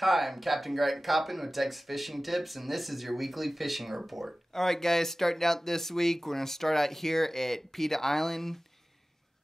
Hi, I'm Captain Grant Coppin with Texas Fishing Tips, and this is your weekly fishing report. All right, guys, starting out this week, we're going to start out here at Pita Island.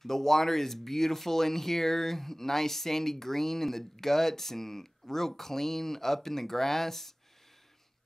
The water is beautiful in here, nice sandy green in the guts, and real clean up in the grass.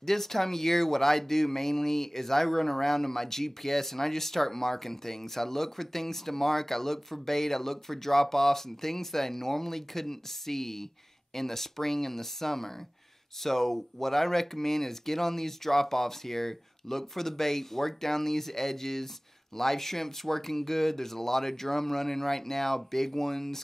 This time of year, what I do mainly is I run around on my GPS and I just start marking things. I look for things to mark, I look for bait, I look for drop offs, and things that I normally couldn't see in the spring and the summer. So what I recommend is get on these drop-offs here, look for the bait, work down these edges. Live shrimp's working good. There's a lot of drum running right now, big ones,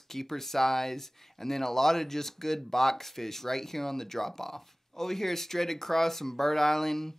keeper size, and then a lot of just good box fish right here on the drop-off. Over here straight across from Bird Island,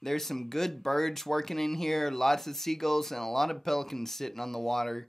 there's some good birds working in here, lots of seagulls and a lot of pelicans sitting on the water.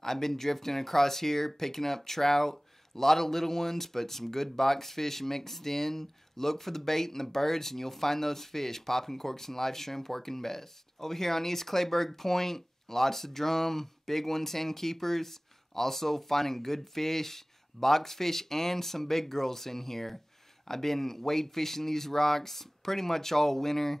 I've been drifting across here, picking up trout, lot of little ones, but some good box fish mixed in. Look for the bait and the birds, and you'll find those fish. Popping corks and live shrimp working best. Over here on East Kleberg Point, lots of drum, big ones and keepers. Also finding good fish, box fish, and some big girls in here. I've been wade fishing these rocks pretty much all winter.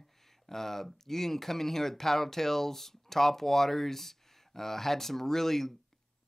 Uh, you can come in here with paddle tails, top waters. Uh, had some really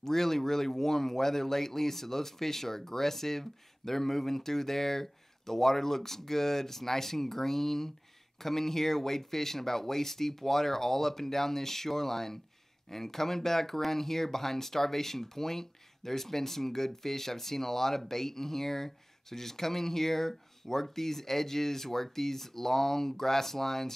really, really warm weather lately, so those fish are aggressive. They're moving through there. The water looks good. It's nice and green. Come in here, wade fishing about waist deep water all up and down this shoreline. And coming back around here behind Starvation Point, there's been some good fish. I've seen a lot of bait in here. So just come in here, work these edges, work these long grass lines.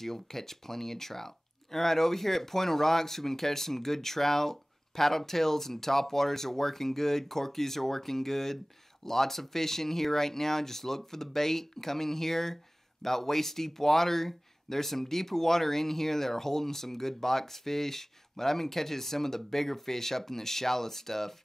You'll catch plenty of trout. All right, over here at Point of Rocks, we've been catching some good trout. Paddle tails and top waters are working good. Corkies are working good. Lots of fish in here right now. Just look for the bait coming here. About waist deep water. There's some deeper water in here that are holding some good box fish. But I've been catching some of the bigger fish up in the shallow stuff.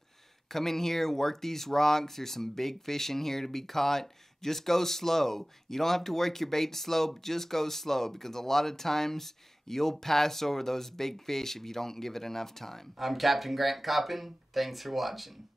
Come in here, work these rocks. There's some big fish in here to be caught. Just go slow. You don't have to work your bait slow, but just go slow because a lot of times you'll pass over those big fish if you don't give it enough time. I'm Captain Grant Coppin. Thanks for watching.